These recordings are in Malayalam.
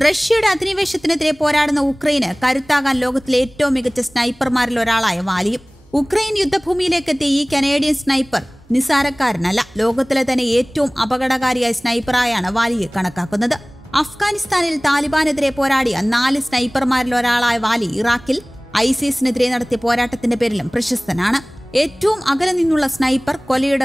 റഷ്യയുടെ അധിനിവേശത്തിനെതിരെ പോരാടുന്ന ഉക്രൈന് കരുത്താകാൻ ലോകത്തിലെ ഏറ്റവും മികച്ച സ്നൈപ്പർമാരിൽ ഒരാളായ വാലിയും ഉക്രൈൻ യുദ്ധഭൂമിയിലേക്ക് എത്തിയ ഈ കനേഡിയൻ സ്നൈപ്പർ നിസാരക്കാരനല്ല ലോകത്തിലെ തന്നെ ഏറ്റവും അപകടകാരിയായ സ്നൈപ്പറായാണ് വാലിയെ കണക്കാക്കുന്നത്. അഫ്ഗാനിസ്ഥാനിൽ താലിബാനെതിരെ പോരാടിയ നാല് സ്നൈപ്പർമാരിൽ ഒരാളായ വാലി ഇറാഖിൽ ഐസിസിനെതിരെ നടത്തിയ പോരാട്ടത്തിന്റെ പേരിലും പ്രശസ്തനാണ്. ഏറ്റവും അകലെ നിന്നുള്ള സ്നൈപ്പർ കൊലയുടെ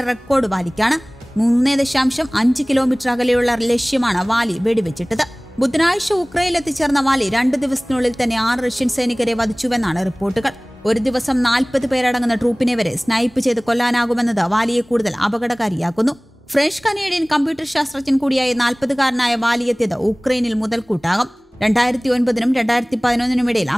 റെക്കോർഡ് വാലിക്കാണ്. മൂന്ന് ദശാംശം അഞ്ച് കിലോമീറ്റർ അകലെയുള്ള ലക്ഷ്യമാണ് വാലി വെടിവെച്ചിട്ടത്. ബുധനാഴ്ച ഉക്രൈനിൽ എത്തിച്ചേർന്ന വാലി രണ്ട് ദിവസത്തിനുള്ളിൽ തന്നെ ആറ് റഷ്യൻ സൈനികരെ വധിച്ചുവെന്നാണ് റിപ്പോർട്ടുകൾ. ഒരു ദിവസം നാൽപ്പത് പേരടങ്ങുന്ന ട്രൂപ്പിനെ വരെ സ്നൈപ്പ് ചെയ്ത് കൊല്ലാനാകുമെന്നത് വാലിയെ കൂടുതൽ അപകടകാരിയാക്കുന്നു. ഫ്രഞ്ച് കനേഡിയൻ കമ്പ്യൂട്ടർ ശാസ്ത്രജ്ഞൻ കൂടിയായ നാൽപ്പതുകാരനായ വാലി എത്തിയത് ഉക്രൈനിൽ മുതൽക്കൂട്ടാകും. രണ്ടായിരത്തി ഒൻപതിനും രണ്ടായിരത്തി പതിനൊന്നിനും ഇടയിൽ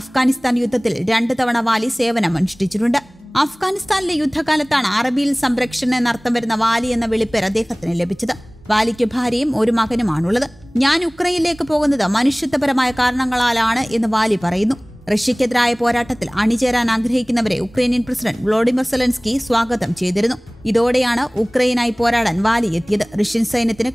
അഫ്ഗാനിസ്ഥാൻ യുദ്ധത്തിൽ രണ്ട് തവണ വാലി സേവനം അനുഷ്ഠിച്ചിട്ടുണ്ട്. അഫ്ഗാനിസ്ഥാനിലെ യുദ്ധകാലത്താണ് അറബിയിൽ സംരക്ഷണ എന്നർത്ഥം വരുന്ന വാലി എന്ന വിളിപ്പേർ അദ്ദേഹത്തിന് ലഭിച്ചത്. വാലിക്ക് ഭാര്യയും ഒരു മകനുമാണുള്ളത്. ഞാൻ ഉക്രൈനിലേക്ക് പോകുന്നത് മനുഷ്യത്വപരമായ കാരണങ്ങളാലാണ് എന്ന് വാലി പറയുന്നു. റഷ്യക്കെതിരായ പോരാട്ടത്തിൽ അണിചേരാൻ ആഗ്രഹിക്കുന്നവരെ ഉക്രൈനിയൻ പ്രസിഡന്റ് വ്ളോഡിമിർ സെലൻസ്കി സ്വാഗതം ചെയ്തിരുന്നു. ഇതോടെയാണ് ഉക്രൈനായി പോരാടാൻ വാലി എത്തിയത്. റഷ്യൻ സൈന്യത്തിന്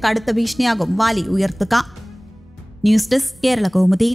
കടുത്ത ഭീഷണിയാകും വാലി ഉയർത്തുക. News desk Kerala Kaumudi.